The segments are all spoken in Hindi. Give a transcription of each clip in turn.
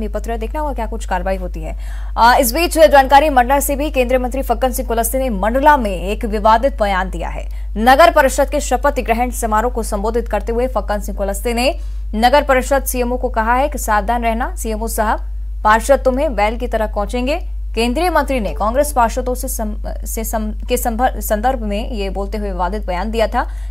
नाम पत्र देखना होगा क्या कुछ कार्रवाई होती है। आ, इस बीच जानकारी मंडला से भी केंद्रीय मंत्री फक्कन सिंह कुलस्ते ने मंडला में एक विवादित बयान दिया है। नगर परिषद के शपथ ग्रहण समारोह को संबोधित करते हुए फक्कन सिंह कुलस्ते ने नगर परिषद सीएमओ को कहा है कि सावधान रहना। सीएमओ साहब पार्षद तुम्हें बैल की तरह पहुँचेंगे केंद्रीय मंत्री ने कांग्रेस पार्षदों से, सम, से सम, के संदर्भ में ये बोलते हुए विवादित बयान दिया था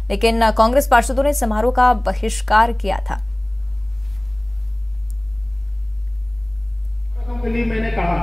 लेकिन कांग्रेस पार्षदों ने समारोह का बहिष्कार किया था। लिए मैंने कहा।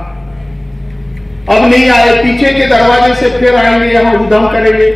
अब नहीं आए, पीछे के दरवाजे से फिर आएँगे, यहाँ उधम करेंगे।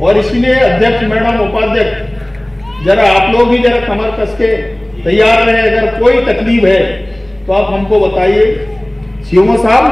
और इसलिए अध्यक्ष, मैडम, उपाध्यक्ष, जरा आप लोग भी जरा कमर कस के तैयार रहे। अगर कोई तकलीफ़ है तो आप हमको बताइए। सीएमओ साहब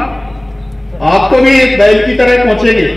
आपको भी एक बैल की तरह पहुँचेंगे।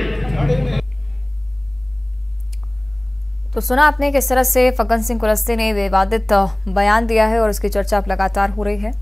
तो सुना आपने किस तरह से फगन सिंह कुलस्ते ने विवादित बयान दिया है और उसकी चर्चा अब लगातार हो रही है।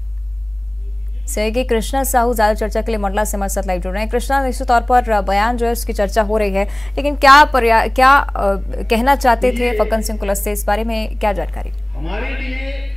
सहयोगी कृष्णा साहू ज़्यादा चर्चा के लिए मंडला से हमारे साथ लाइव जुड़ रहे हैं। कृष्णा निश्चित तौर पर बयान जो है उसकी चर्चा हो रही है लेकिन क्या पर्या क्या आ, कहना चाहते थे फक्कन सिंह कुलस्ते इस बारे में क्या जानकारी? हमारे लिए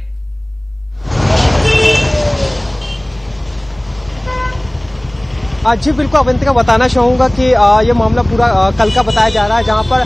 जी बिल्कुल अवंतिका बताना चाहूँगा कि ये मामला पूरा कल का बताया जा रहा है जहाँ पर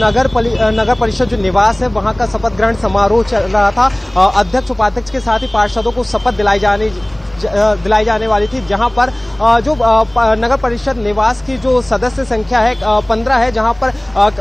नगर नगर परिषद जो निवास है वहाँ का शपथ ग्रहण समारोह चल रहा था। अध्यक्ष उपाध्यक्ष के साथ ही पार्षदों को शपथ दिलाई जाने दिलाई जाने वाली थी, जहाँ पर जो नगर परिषद निवास की जो सदस्य संख्या है पंद्रह है, जहाँ पर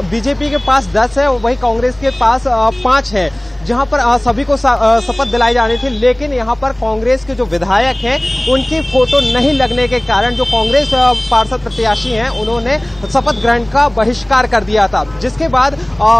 बीजेपी के पास दस है, वही कांग्रेस के पास पाँच है, जहाँ पर सभी को शपथ दिलाई जानी थी, लेकिन यहाँ पर कांग्रेस के जो विधायक हैं, उनकी फ़ोटो नहीं लगने के कारण जो कांग्रेस पार्षद प्रत्याशी हैं, उन्होंने शपथ ग्रहण का बहिष्कार कर दिया था, जिसके बाद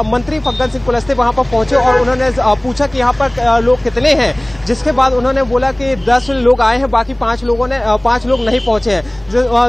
मंत्री फग्गन सिंह कुलस्ते वहाँ पर पहुँचे और उन्होंने पूछा कि यहाँ पर लोग कितने हैं जिसके बाद उन्होंने बोला कि दस लोग आए हैं, बाकी पाँच लोगों ने पाँच लोग नहीं पहुँचे हैं।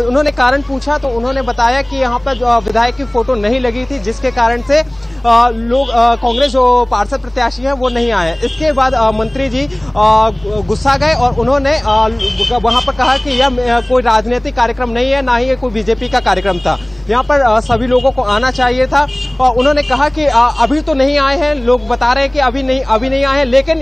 उन्होंने कारण पूछा तो उन्होंने बताया कि यहाँ पर विधायक की फ़ोटो नहीं लगी थी, जिसके कारण से लोग कांग्रेस जो पार्षद प्रत्याशी हैं वो नहीं आए इसके बाद मंत्री जी गुस्सा गए और उन्होंने वहाँ पर कहा कि यह कोई राजनीतिक कार्यक्रम नहीं है, ना ही कोई बीजेपी का कार्यक्रम था। यहाँ पर सभी लोगों को आना चाहिए था। और उन्होंने कहा कि अभी तो नहीं आए हैं। लोग बता रहे हैं कि अभी नहीं अभी नहीं आए हैं, लेकिन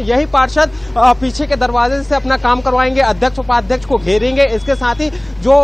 यही पार्षद पीछे के दरवाजे से अपना काम करवाएँगे, अध्यक्ष, उपाध्यक्ष को घेरेंगे। इसके साथ ही जो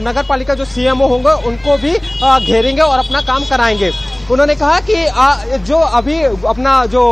नगर पालिका जो सीएमओ होंगे, उनको भी घेरेंगे और अपना काम कराएँगे। उन्होंने कहा कि जो अभी अपना जो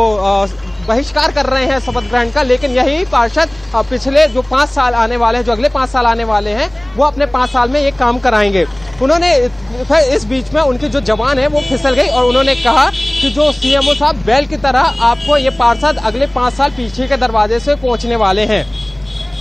बहिष्कार कर रहे हैं शपथ ग्रहण का, लेकिन यही पार्षद पिछले जो पाँच साल आने वाले हैं, जो अगले पाँच साल आने वाले हैं, वो अपने पाँच साल में ये काम कराएँगे। उन्होंने फिर इस बीच में उनकी जो जवान है, वो फिसल गई और उन्होंने कहा कि जो सीएमओ साहब बैल की तरह आपको ये पार्षद अगले पाँच साल पीछे के दरवाजे से पहुँचने वाले हैं।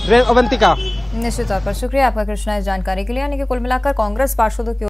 अवंतिका। निश्चित तौर पर शुक्रिया आपका कृष्णा इस जानकारी के लिए। यानी कि कुल मिलाकर कांग्रेस पार्षदों की